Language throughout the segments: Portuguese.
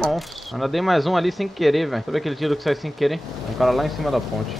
Nossa, ainda dei mais um ali sem querer, velho. Sabe aquele tiro que sai sem querer? Um cara lá em cima da ponte.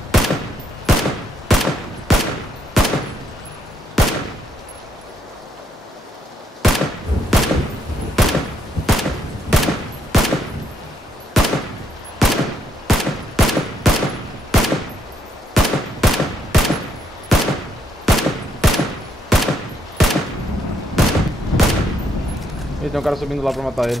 Tem um cara subindo lá pra matar ele.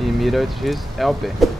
E mira 8x LP.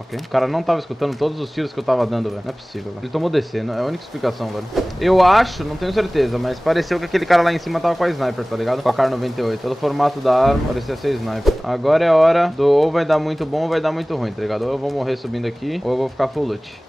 Ok. O cara não tava escutando todos os tiros que eu tava dando, velho. Não é possível, velho. Ele tomou DC, não é a única explicação, velho. Eu acho, não tenho certeza, mas pareceu que aquele cara lá em cima tava com a sniper, tá ligado? Com a Kar 98. Pelo formato da arma, parecia ser sniper. Agora é hora do ou vai dar muito bom ou vai dar muito ruim, tá ligado? Ou eu vou morrer subindo aqui, ou eu vou ficar full loot.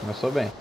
Começou bem.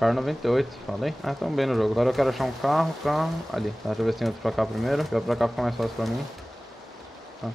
Car 98, falei? Ah, tão bem no jogo. Agora eu quero achar um carro, carro. Ali. Tá, deixa eu ver se tem outro pra cá primeiro. Eu pra cá fica mais fácil pra mim. Tá.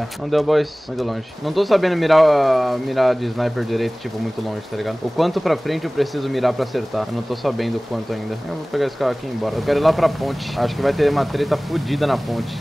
É, não deu, boys. Muito longe. Não tô sabendo mirar, uh, mirar de sniper direito, tipo, muito longe, tá ligado? O quanto pra frente eu preciso mirar pra acertar. Eu não tô sabendo o quanto ainda. Eu vou pegar esse carro aqui e ir embora. Eu quero ir lá pra ponte. Acho que vai ter uma treta fodida na ponte.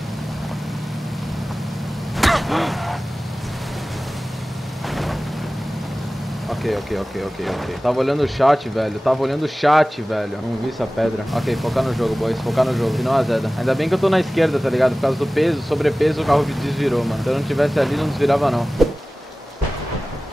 Ok, ok, ok, ok, ok. Tava olhando o chat, velho. Tava olhando o chat, velho. Não vi essa pedra. Ok, focar no jogo, boys. Focar no jogo. Senão azeda. Ainda bem que eu tô na esquerda, tá ligado? Por causa do peso, sobrepeso, o carro desvirou, mano. Se eu não tivesse ali, não desvirava, não.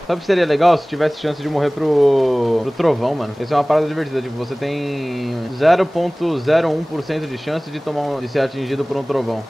Sabe o que seria legal se tivesse chance de morrer pro, pro trovão, mano? Essa é uma parada divertida. Tipo, você tem 0.01% de chance de, tomar um, de ser atingido por um trovão.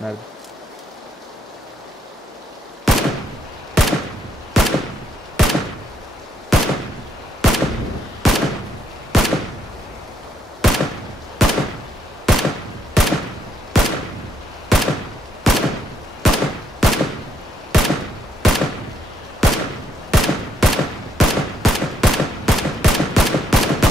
Nerede?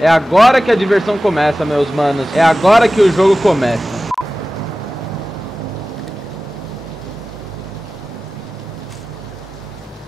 É agora que a diversão começa, meus manos. É agora que o jogo começa.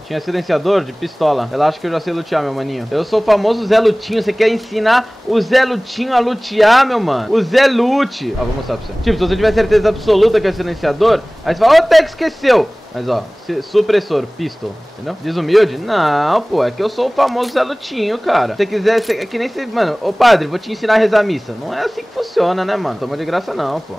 Tinha silenciador de pistola. Relaxa que eu já sei lutear, meu maninho. Eu sou o famoso Zé Lutinho. Você quer ensinar o Zé Lutinho a lutear, meu mano? O Zé Lute. Ó, vou mostrar pra você. Tipo, se você tiver certeza absoluta que é silenciador, aí você fala, ô, até que esqueceu. Mas ó, supressor, pistol, entendeu? Desumilde? Não, pô, é que eu sou o famoso Zé Lutinho, cara. Se você quiser, cê, é que nem você, mano, ô padre, vou te ensinar a rezar a missa. Não é assim que funciona, né, mano? Toma de graça não, pô.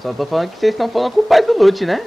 Só tô falando que vocês estão falando com o pai do Lute, né?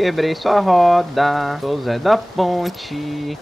Quebrei sua roda. Sou Zé da Ponte. E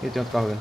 tem outro carro vendo.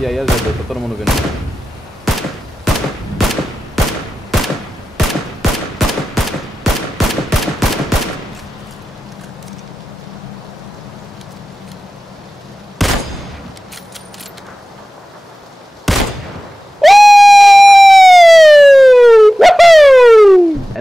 E aí, Zé, tá todo mundo vendo.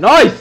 nóis!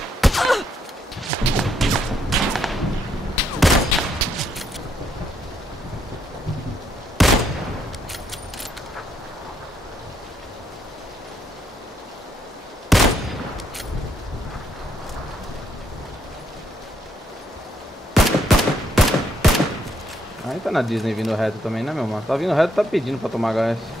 Aí tá na Disney vindo reto também, né, meu mano? Tá vindo reto, tá pedindo pra tomar HS.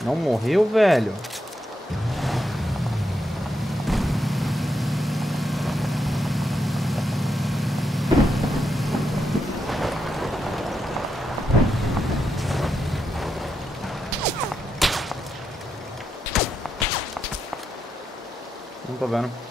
Não morreu, velho? Não tô vendo.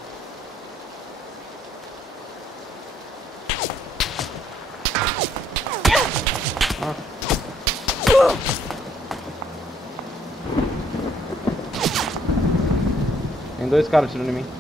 Tem dois caras tirando em mim.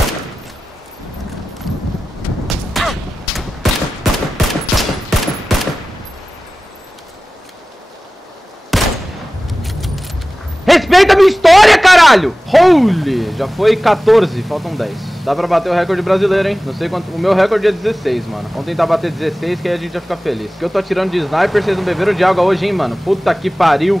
Respeita a minha história, caralho! Holy! Já foi 14, faltam 10. Dá pra bater o recorde brasileiro, hein? Não sei quanto. O meu recorde é 16, mano. Vamos tentar bater 16, que aí a gente vai ficar feliz. Porque eu tô atirando de sniper, vocês não beberam de água hoje, hein, mano? Puta que pariu.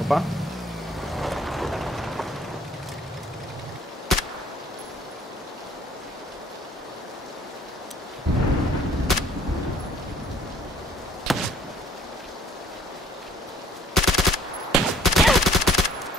Opa.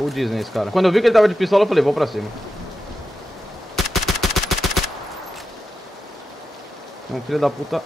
O Disney, esse cara. Quando eu vi que ele tava de pistola, eu falei, vou pra cima. Um filho da puta.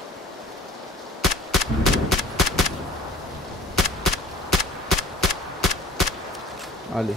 Ali.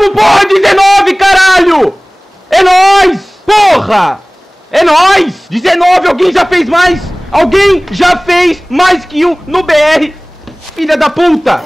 Vamos, porra, 19, caralho! É nóis! Porra! É nóis! 19, alguém já fez mais? Alguém já fez mais que um no BR? Filha da puta!